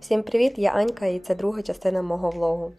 Всім привіт! Я Анька і це друга частина мого влогу.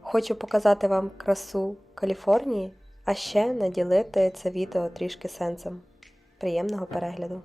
Хочу показати вам красу Каліфорнії, а ще наділити це відео трішки сенсом. Приємного перегляду.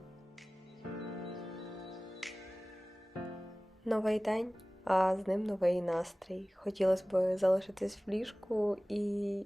Новий день, а з ним новий настрій. Хотілося б залишитись в ліжку і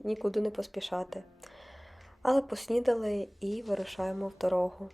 нікуди не поспішати. Але поснідали і вирушаємо в дорогу.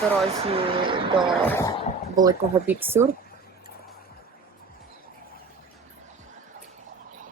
Дорозі до великого біксюр.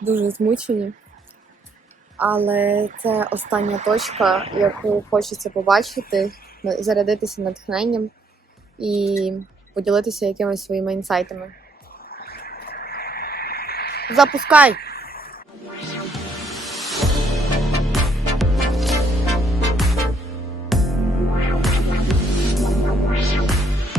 Дуже змучені. Але це остання точка, яку хочеться побачити, зарядитися натхненням і поділитися якимись своїми інсайтами. Запускай!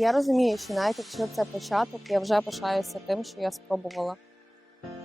Я розумію, що навіть якщо це початок, я вже пишаюся тим, що я спробувала.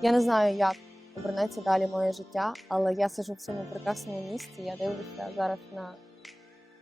Я не знаю, як обернеться далі моє життя, але я сижу в цьому прекрасному місці. Я дивлюся зараз на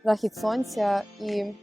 захід сонця, і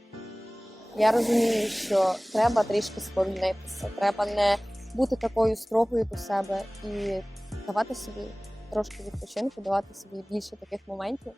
я розумію, що треба трішки сповільнитися. Треба не бути такою строгою до себе і давати собі трошки відпочинку, давати собі більше таких моментів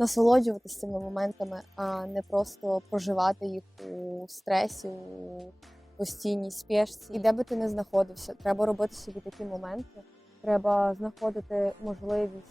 насолоджуватися цими моментами, а не просто проживати їх у стресі, у постійній спешці. І де би ти не знаходився, треба робити собі такі моменти. Треба знаходити можливість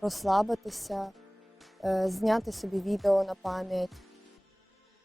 розслабитися, е, зняти собі відео на пам'ять,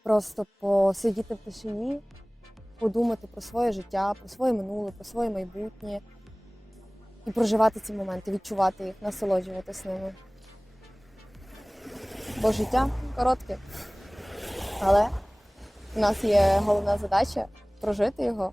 просто посидіти в тишині, подумати про своє життя, про своє минуле, про своє майбутнє і проживати ці моменти, відчувати їх, насолоджуватися ними бо життя коротке. Але у нас є головна задача прожити його,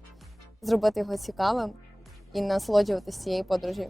зробити його цікавим і насолоджуватися цією подорожю.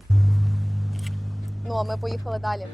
Ну а ми поїхали далі.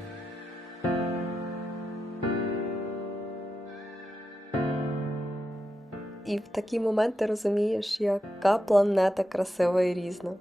І в такі моменти розумієш, яка планета красива і різна.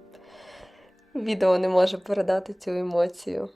Відео не може передати цю емоцію.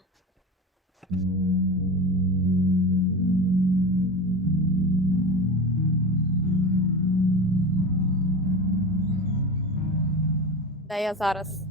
Де я зараз?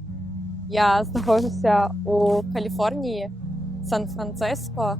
Я знаходжуся у Каліфорнії, Сан-Франциско.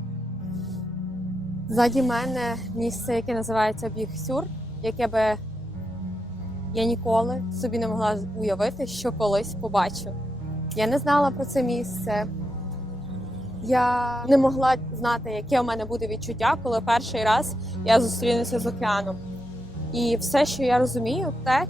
Ззаді мене місце, яке називається Біг Сюр, яке би я ніколи собі не могла уявити, що колись побачу. Я не знала про це місце. Я не могла знати, яке у мене буде відчуття, коли перший раз я зустрінуся з океаном. І все, що я розумію, те,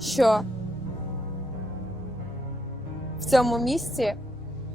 що цьому місці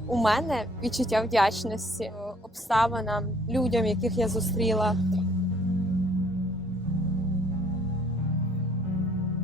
у мене відчуття вдячності е, обставинам, людям, яких я зустріла.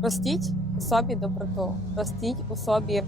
Ростіть у собі доброту, ростіть у собі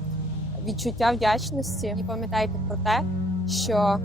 відчуття вдячності і пам'ятайте про те, що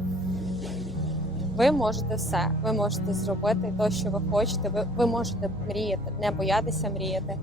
ви можете все, ви можете зробити те, що ви хочете, ви, ви можете мріяти, не боятися мріяти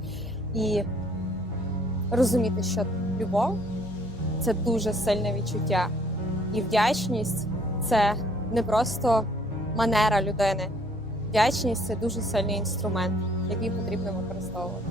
і розуміти, що любов це дуже сильне відчуття. І вдячність це не просто манера людини. Вдячність це дуже сильний інструмент, який потрібно використовувати.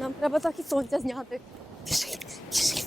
Нам треба захід сонця зняти. Пішли, пішли.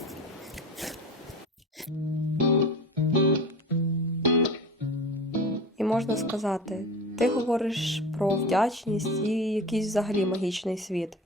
І можна сказати, ти говориш про вдячність і якийсь взагалі магічний світ.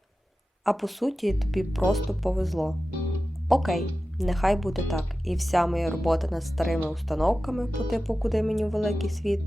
А по суті, тобі просто повезло. Окей, нехай буде так. І вся моя робота над старими установками по типу куди мені великий світ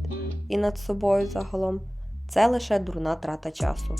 і над собою загалом це лише дурна трата часу.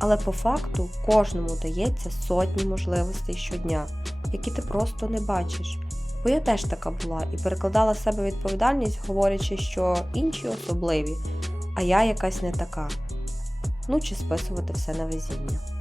Але по факту кожному дається сотні можливостей щодня, які ти просто не бачиш. Бо я теж така була і перекладала себе відповідальність, говорячи, що інші особливі, а я якась не така. Ну чи списувати все на везіння.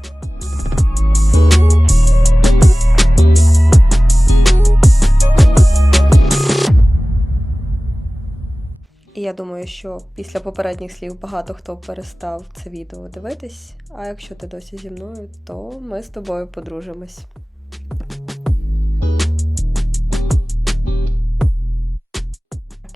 І я думаю, що після попередніх слів багато хто перестав це відео дивитись. А якщо ти досі зі мною, то ми з тобою подружимось.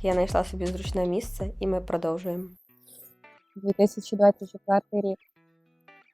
Я знайшла собі зручне місце і ми продовжуємо. 2024 рік.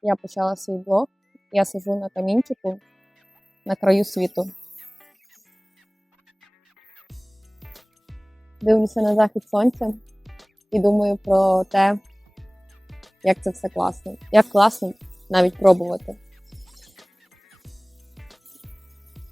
Я почала свій блог. Я сижу на камінчику на краю світу. Дивлюся на захід сонця і думаю про те, як це все класно. Як класно навіть пробувати.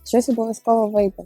Щось обов'язково вийде.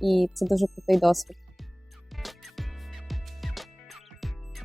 І це дуже крутий досвід.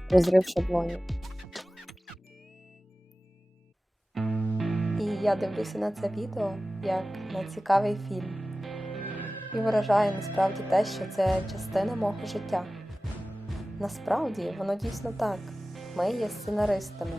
Розрив шаблонів. Я дивлюся на це відео як на цікавий фільм. І виражає насправді те, що це частина мого життя. Насправді воно дійсно так. Ми є сценаристами.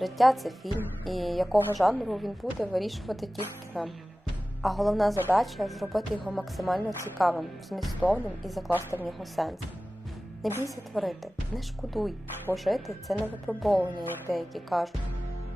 Життя це фільм, і якого жанру він буде вирішувати тільки нам. А головна задача зробити його максимально цікавим, змістовним і закласти в нього сенс. Не бійся творити, не шкодуй, бо жити це не випробовування, як деякі кажуть,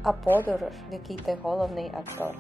а подорож, в якій ти головний актор.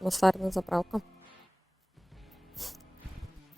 атмосферна заправка.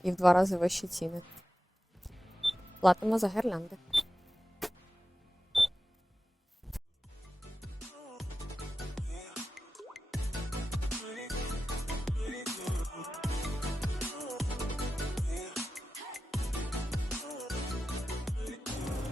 І в два рази вищі ціни. Платимо за гірлянди.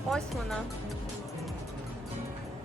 Ось вона.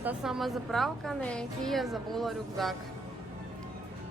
Та сама заправка, на якій я забула рюкзак.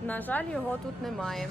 На жаль, його тут немає.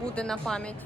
Буде на пам'ять.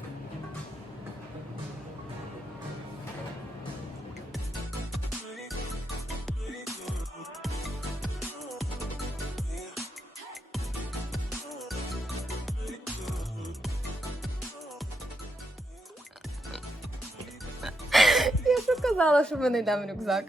Я ж казала, що не йдемо рюкзак.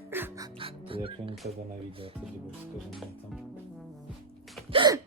Якщо не тебе на відео, тоді скажи мені там.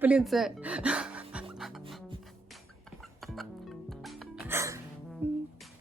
Блін, це.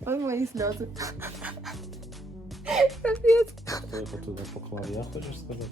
Ой, мої сльози. Капець. Хто його туди поклав, я хочеш сказати?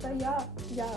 Та я, я.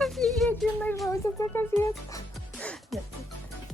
Офігеть, він знайшовся, це капець.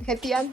Хеппі-енд.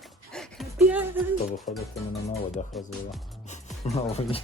Хеппі-енд. То виходить, ти мене на одяг розвела. На одяг.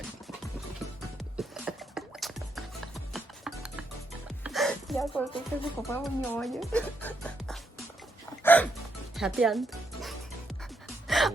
Дякую, ти це купив мені одяг. Хеппі-енд.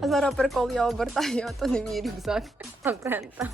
А зараз прикол я обертаю, а то не мій рюкзак, а.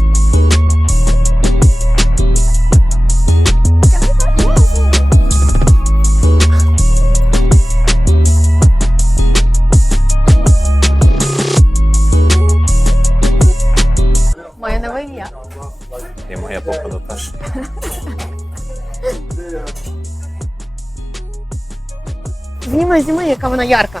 Знімай, знімай, яка вона ярка.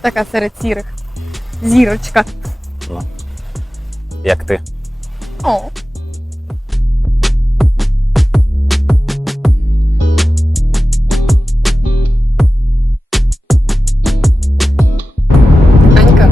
Така серед сірих. Зірочка. Ну. Як ти? О. Анька.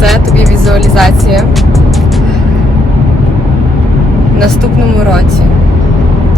Це тобі візуалізація. В наступному році.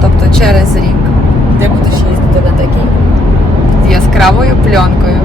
Тобто через рік. Ти будеш їздити на такій. З яскравою пленкою.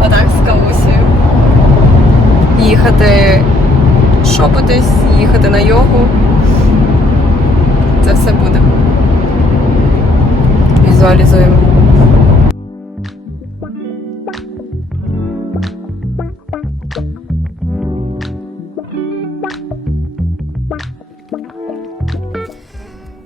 Отак з кавусею їхати шопитись, їхати на йогу, це все буде. Візуалізуємо.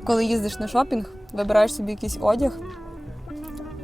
Коли їздиш на шопінг, вибираєш собі якийсь одяг,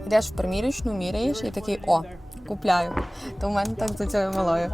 йдеш в примірочну, міряєш і такий о, купляю. То в мене так за цією малою.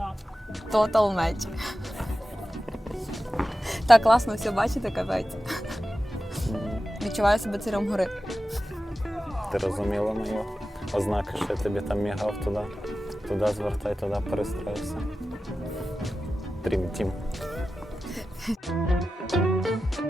Total match. Так класно все бачите, капець. Відчуваю себе царем гори. Ти розуміла мої ознаки, що я тобі там мігав туди, туди звертай, туди перестраюся. Дрім тім.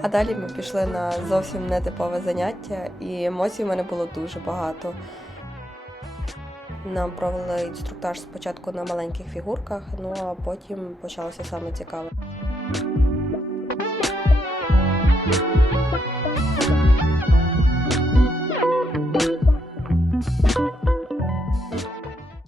А далі ми пішли на зовсім нетипове заняття, і емоцій в мене було дуже багато. Нам провели інструктаж спочатку на маленьких фігурках, ну а потім почалося саме цікаве.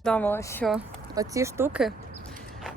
Думала, що оці штуки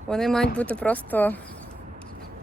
вони мають бути просто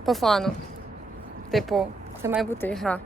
по фану. Типу, це має бути ігра.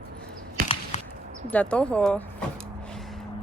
Для того,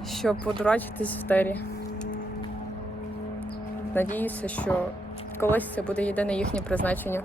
щоб подурачитись в тері. Надіюся, що колись це буде єдине їхнє призначення.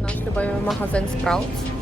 Наш любимий магазин Sprouts.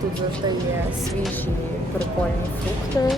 Тут завжди є свіжі прикольні фрукти,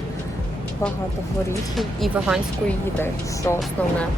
багато горіхів і веганської їди, що основне.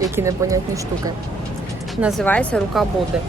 Які непонятні штуки. Називається рука Будди.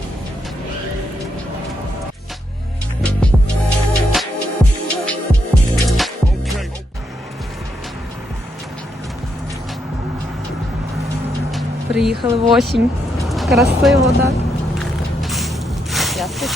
Приїхали в осінь. Красиво, так?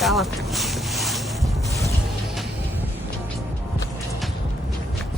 Я.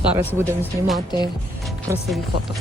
Зараз будемо знімати красиві фото.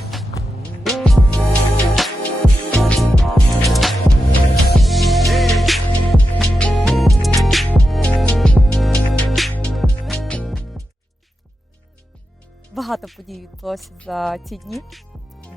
Багато подій відбулося за ці дні.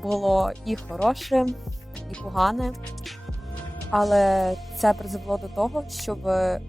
Було і хороше, і погане. Але це призвело до того, щоб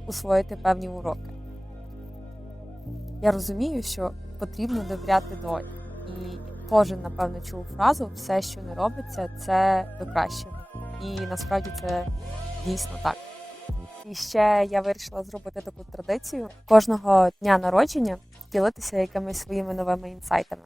усвоїти певні уроки. Я розумію, що потрібно довіряти долі. І кожен, напевно, чув фразу все, що не робиться, це до кращого. І насправді це дійсно так. І ще я вирішила зробити таку традицію кожного дня народження ділитися якимись своїми новими інсайтами.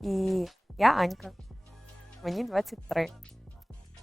І я Анька, мені 23.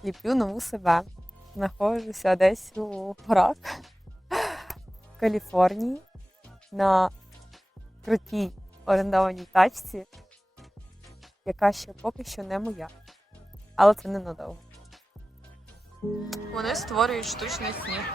Ліплю нову себе. Знаходжуся десь у горах в Каліфорнії на крутій орендованій тачці, яка ще поки що не моя. Але це ненадовго. Вони створюють штучний сніг.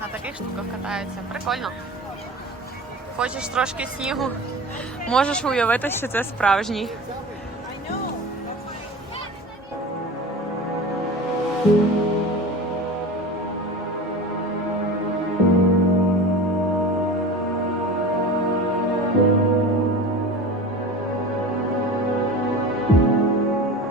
На таких штуках катаються. Прикольно. Хочеш трошки снігу? Можеш уявити, що це справжній. Одна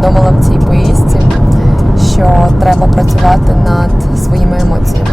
усвідомила в цій поїздці, що треба працювати над своїми емоціями.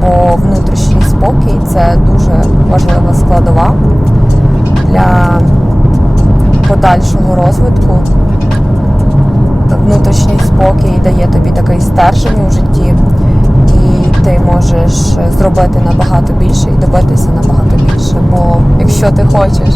Бо внутрішній спокій це дуже важлива складова для подальшого розвитку. Внутрішній спокій дає тобі такий стержень у житті, і ти можеш зробити набагато більше і добитися набагато більше. Бо якщо ти хочеш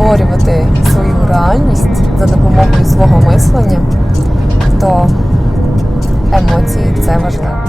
створювати свою реальність за допомогою свого мислення, то емоції це важливо.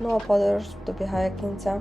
Ну а подорож добігає кінця.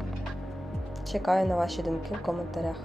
Чекаю на ваші думки в коментарях.